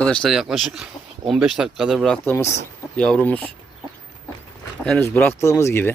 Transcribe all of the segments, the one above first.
Arkadaşlar yaklaşık 15 dakikadır bıraktığımız yavrumuz henüz bıraktığımız gibi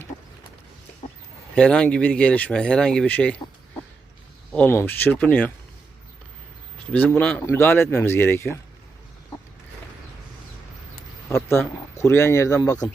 herhangi bir gelişme, herhangi bir şey olmamış. Çırpınıyor. İşte bizim buna müdahale etmemiz gerekiyor. Hatta kuruyan yerden bakın.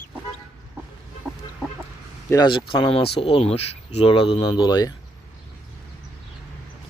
Birazcık kanaması olmuş zorladığından dolayı.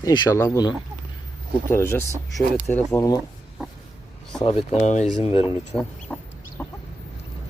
İnşallah bunu kurtaracağız. Şöyle telefonumu sabitlememe izin verin lütfen.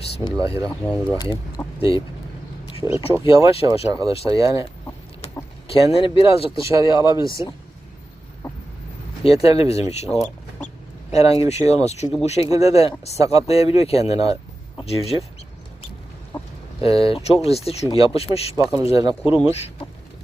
Bismillahirrahmanirrahim deyip. Şöyle çok yavaş yavaş arkadaşlar yani kendini birazcık dışarıya alabilsin. Yeterli bizim için. O herhangi bir şey olmaz. Çünkü bu şekilde de sakatlayabiliyor kendini civciv. Ee, çok riskli çünkü yapışmış bakın üzerine kurumuş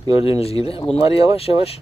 gördüğünüz gibi. Bunları yavaş yavaş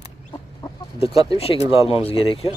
dikkatli bir şekilde almamız gerekiyor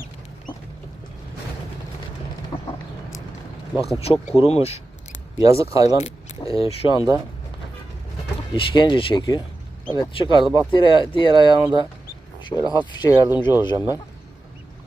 bakın çok kurumuş yazık hayvan e, şu anda işkence çekiyor. Evet çıkardı. Bak diğer, diğer ayağını da şöyle hafifçe yardımcı olacağım ben.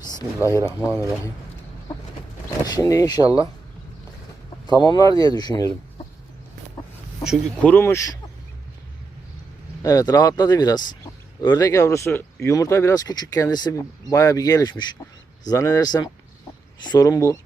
Bismillahirrahmanirrahim. Şimdi inşallah tamamlar diye düşünüyorum. Çünkü kurumuş. Evet rahatladı biraz. Ördek yavrusu yumurta biraz küçük kendisi bayağı bir gelişmiş. Zannedersem sorun bu.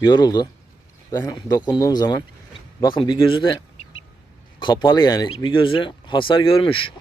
Yoruldu. Ben dokunduğum zaman bakın bir gözü de kapalı yani. Bir gözü hasar görmüş.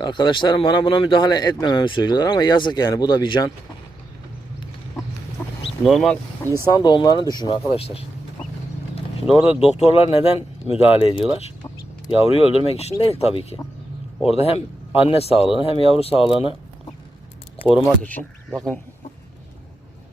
Arkadaşlarım bana buna müdahale etmememi söylüyorlar ama yazık yani bu da bir can. Normal insan doğumlarını düşünün arkadaşlar. Şimdi orada doktorlar neden müdahale ediyorlar? Yavruyu öldürmek için değil tabii ki. Orada hem anne sağlığını hem yavru sağlığını korumak için. Bakın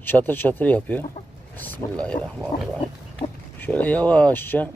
çatır çatır yapıyor. Bismillahirrahmanirrahim. Şöyle yavaşça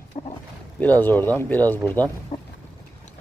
biraz oradan biraz buradan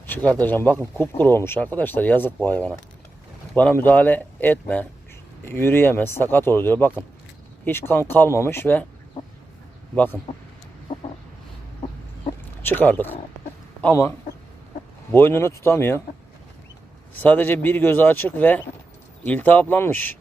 çıkartacağım. Bakın kupkuru olmuş arkadaşlar. Yazık bu hayvana. Bana müdahale etme. Yürüyemez. Sakat olur diyor. Bakın. Hiç kan kalmamış ve bakın. Çıkardık. Ama boynunu tutamıyor. Sadece bir gözü açık ve iltihaplanmış.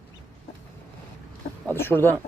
Hadi şurada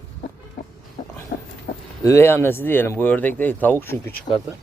Üvey annesi diyelim. Bu ördek değil. Tavuk çünkü çıkardı.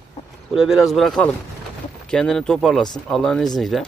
Buraya biraz bırakalım. Kendini toparlasın. Allah'ın izniyle.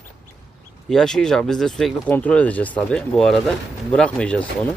Yaşayacak. Biz de sürekli kontrol edeceğiz tabi bu arada. Bırakmayacağız onu.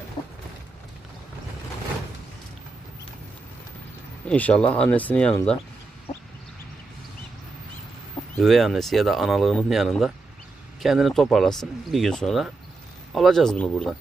İnşallah annesinin yanında üvey annesi ya da analığının yanında kendini toparlasın. Bir gün sonra alacağız bunu buradan.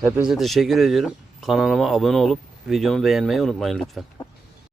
Hepinize teşekkür ediyorum. Kanalıma abone olup videomu beğenmeyi unutmayın lütfen.